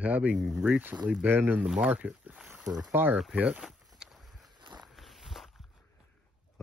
having recently been in the market for a fire pit,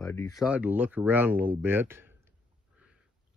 I decided to look around a little bit.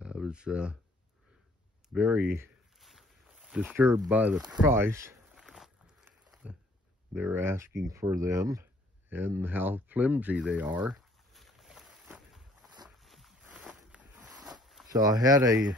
I was uh, very disturbed by the price they're asking for them and how flimsy they are. So I had a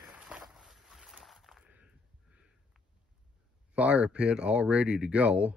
fire pit all ready to go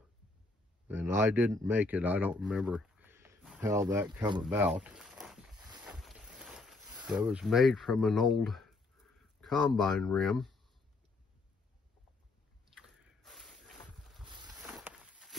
and I didn't make it. I don't remember how that come about. That was made from an old combine rim.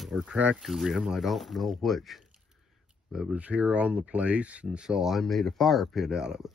Or tractor rim, I don't know which. That was here on the place, and so I made a fire pit out of it.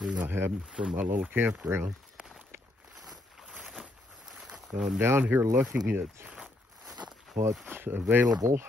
And I had them for my little campground. I'm down here looking at what's available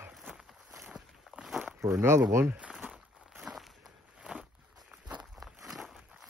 for another one.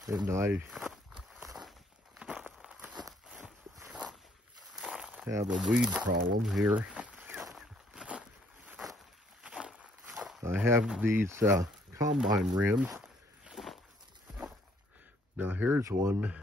And I have a weed problem here. I have these uh, combine rims. Now here's one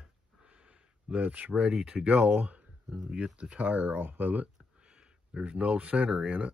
that's ready to go get the tire off of it. There's no center in it.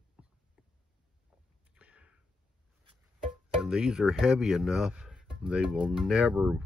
And these are heavy enough, they will never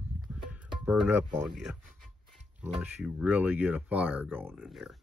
burn up on you unless you really get a fire going in there.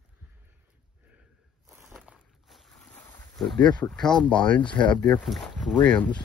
The different combines have different rims.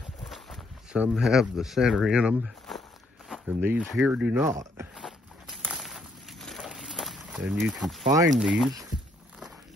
Some have the center in them, and these here do not. And you can find these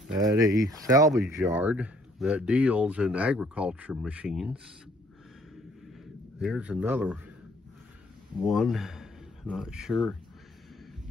at a salvage yard that deals in agriculture machines. There's another one, not sure.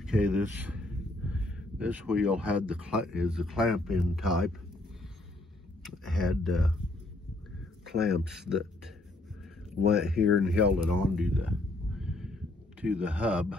Okay, this this wheel had the is the clamp in type. Had uh, clamps that went here and held it onto the to the hub.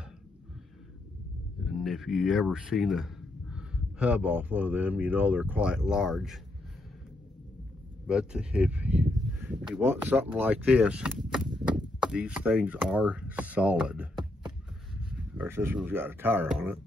And if you ever seen a hub off of them, you know they're quite large. But if you want something like this, these things are solid. Of course, this one's got a tire on it.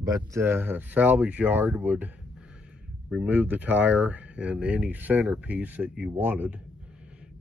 But uh, a salvage yard would remove the tire and any centerpiece that you wanted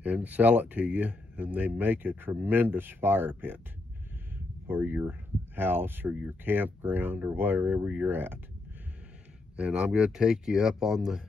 and sell it to you and they make a tremendous fire pit for your house or your campground or wherever you're at. And I'm going to take you up on the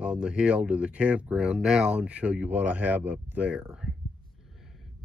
on the hill to the campground now and show you what I have up there.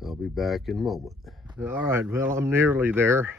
I'll be back in a moment. All right, well, I'm nearly there.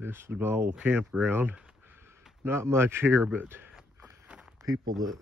This is my old campground. Not much here, but people that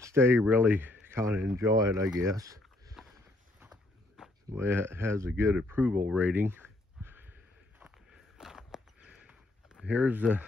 stay really kind of enjoy it, I guess. It has a good approval rating. Here's the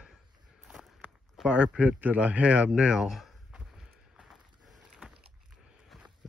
fire pit that I have now.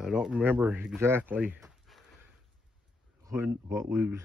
I don't remember exactly when what we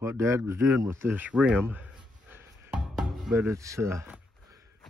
what dad was doing with this rim but it's uh,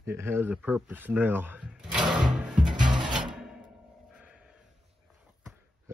it has a purpose now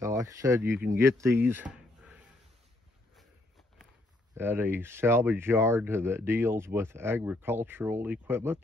now like I said you can get these at a salvage yard that deals with agricultural equipment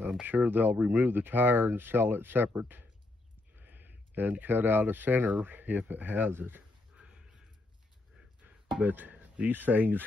I'm sure they'll remove the tire and sell it separate and cut out a center if it has it. But these things,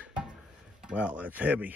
wow, that's heavy.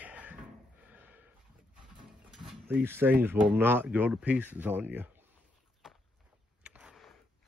These things will not go to pieces on you.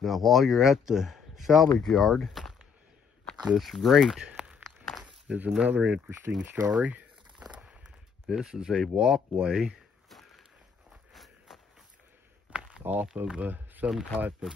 Now, while you're at the salvage yard, this grate is another interesting story. This is a walkway off of uh, some type of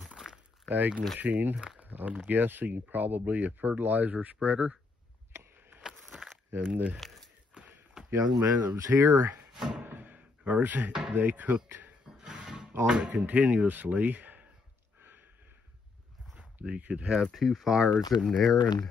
ag machine. I'm guessing probably a fertilizer spreader. And the young man that was here, course, they cooked on it continuously. You could have two fires in there and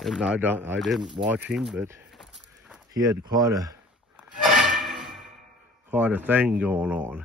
and I don't I didn't watch him but he had quite a quite a thing going on.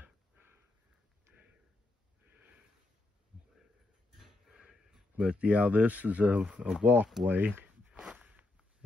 But yeah, this is a, a walkway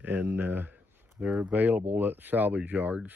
and uh, they're available at salvage yards.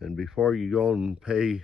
And before you go and pay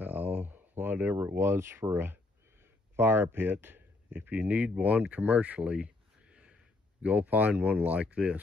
uh, whatever it was for a fire pit, if you need one commercially, go find one like this.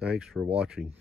Thanks for watching.